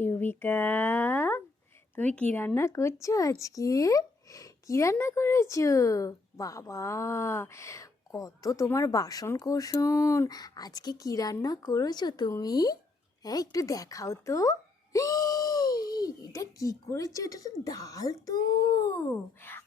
ইউবিকা, তুমি কি রান্না করছ আজকে? কি রান্না করেছ? বাবা, কত তোমার বাসন কোসন। আজকে কি রান্না করেছ তুমি? হ্যাঁ একটু দেখাও তো। এটা কি করেছ? এটা তো ডাল তো।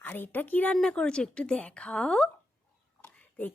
আর এটা কি রান্না করেছ? একটু দেখাও। দেখ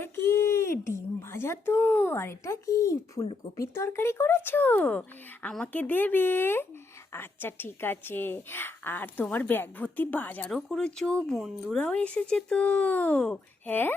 এটা কি ডিম ভাজা তো? আর এটা কি ফুলকপির তরকারি করেছ? আমাকে দেবে? আচ্ছা ঠিক আছে। আর তোমার ব্যাগ ভর্তি বাজারও করেছ, বন্ধুরাও এসেছে তো। হ্যাঁ?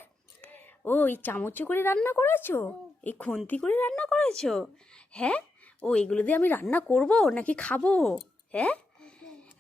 ও, এই চামচে করে রান্না করেছ? এই খুন্তি করে রান্না করেছ? হ্যাঁ? ও, এগুলো দিয়ে আমি রান্না করব নাকি খাব? হ্যাঁ?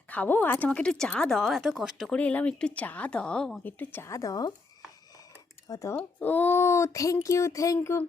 খাব? আচ্ছা আমাকে একটু চা দাও। এত কষ্ট করে এলাম, একটু চা দাও। আমাকে একটু চা দাও। কত? ও থ্যাংক ইউ থ্যাংক ইউ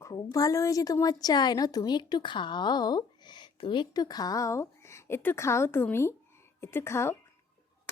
খুব ভালো হয়েছে তোমার চাই না তুমি একটু খাও। তুমি একটু খাও। একটু খাও তুমি। একটু খাও।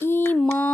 ই মা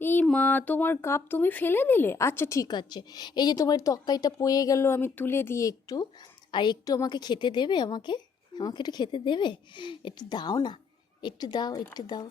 ই মা তোমার কাপ তুমি ফেলে দিলে? আচ্ছা ঠিক আছে। এই যে তোমার তক্কাইটা পয়ে গেল, আমি তুলে দিই একটু। আর একটু আমাকে খেতে দেবে আমাকে? আমাকে একটু খেতে দেবে? একটু দাও না। একটু দাও একটু দাও।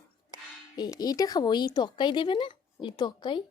এইটা খাব? এই তক্কাই দেবে না? এই তক্কাই?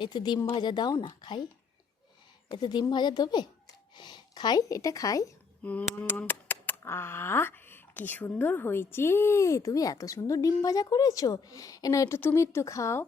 এতে ডিম ভাজা দাও না, খাই। এতে ডিম ভাজা দেবে? খাই, এটা খাই। আহ, কি সুন্দর হয়েছে। তুমি এত সুন্দর ডিম ভাজা করেছ। না একটু তুমি একটু খাও।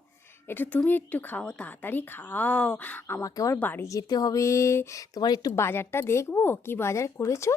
একটু তুমি একটু খাও, তাড়াতাড়ি খাও। আমাকে আবার বাড়ি যেতে হবে। তোমার একটু বাজারটা দেখব। কি বাজার করেছ?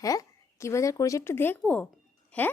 হ্যাঁ? কি বাজার করেছ একটু দেখব। হ্যাঁ?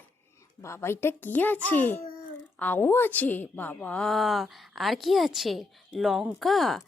বাবা এটা কি আছে? আও আছে, বাবা। আর কি আছে? লঙ্কা?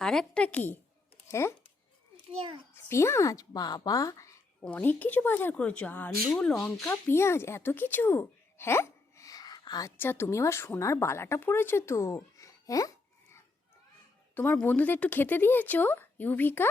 আর একটা কি? হ্যাঁ? পেঁয়াজ। বাবা, অনেক কিছু বাজার করেছ। আলু, লঙ্কা, পেঁয়াজ, এত কিছু? হ্যাঁ? আচ্ছা তুমি আবার সোনার বালাটা পরেছো তো। হ্যাঁ? তোমার বন্ধুদের একটু খেতে দিয়েছ? ইউভিকা?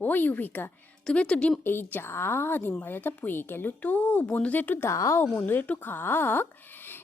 ও ইউভিকা, তুমি একটু ডিম, এই যা, ডিম ভাজাটা পুয়ে গেল তো। বন্ধুদের একটু দাও, বন্ধুদের একটু খাক।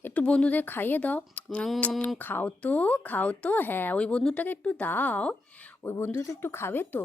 একটু বন্ধুদের খাইয়ে দাও। খাও তো খাও তো হ্যাঁ ওই বন্ধুটাকে একটু দাও। ওই বন্ধুটা একটু খাবে তো।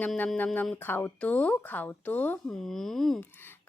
নাম নাম নাম নাম খাও তো খাও তো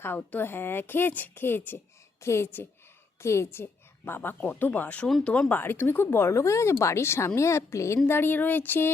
খাও তো হ্যাঁ খেয়েছে খেয়েছে খেয়েছে খেয়েছে। বাবা, কত বাসন, তোমার বাড়ি, তুমি খুব বড়লোক হয়ে গেছে, বাড়ির সামনে প্লেন দাঁড়িয়ে রয়েছে,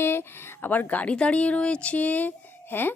আবার গাড়ি দাঁড়িয়ে রয়েছে হ্যাঁ?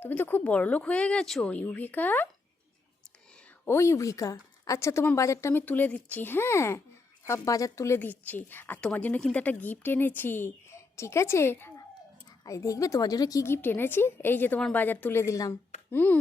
তুমি তো খুব বড়লোক হয়ে গেছো, ইউভিকা? ও ইউভিকা আচ্ছা তোমার বাজারটা আমি তুলে দিচ্ছি হ্যাঁ? সব বাজার তুলে দিচ্ছি। আর তোমার জন্য কিন্তু একটা গিফট এনেছি, ঠিক আছে? আর দেখবে তোমার জন্য কি গিফট এনেছি? এই যে তোমার বাজার তুলে দিলাম, হুম?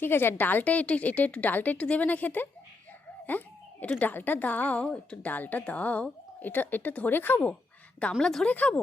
ঠিক আছে, আর ডালটা একটু, এটা একটু, ডালটা একটু দেবে না খেতে? হ্যাঁ? একটু ডালটা দাও, একটু ডালটা দাও। এটা এটা ধরে খাব? গামলা ধরে খাব?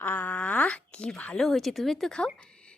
আহ, কি ভালো হয়েছে। তুমি একটু খাও,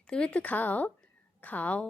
তুমি একটু খাও খাও,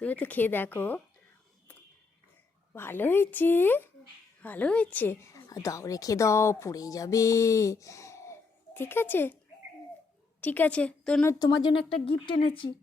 তুমি একটু খেয়ে দেখো। ভালো হয়েছে? ভালো হয়েছে? দাও, রেখে দাও পড়ে যাবে। ঠিক আছে? ঠিক আছে তো না- তোমার জন্য একটা গিফট এনেছি।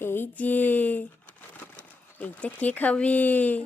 এই যে, এইটা কে খাবে?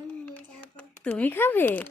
তুমি খাবে?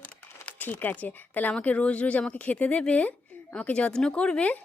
ঠিক আছে, তাহলে আমাকে রোজ রোজ আমাকে খেতে দেবে, আমাকে যত্ন করবে।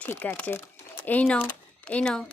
ঠিক আছে, এই নাও এই নাও।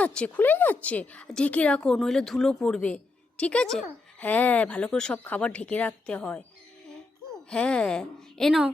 যাচ্ছে খুলে যাচ্ছে। ঢেকে রাখো নইলে ধুলো পড়বে। ঠিক আছে? হ্যাঁ। ভালো করে সব খাবার ঢেকে রাখতে হয়। হ্যাঁ এ নাও।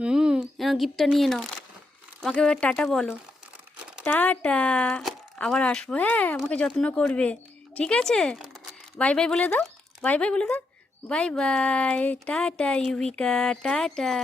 হুম এ নাও গিফটটা নিয়ে নাও। আমাকে এবার টাটা বলো। টাটা। আবার আসব। হ্যাঁ আমাকে যত্ন করবে। ঠিক আছে? বাই বাই বলে দাও। বাই বাই বলে দাও। Bye bye. Tata Yuvika. Tata.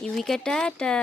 Yuvika tata.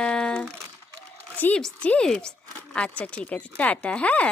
Chips chips. আচ্ছা ঠিক আছে টাটা হ্যাঁ।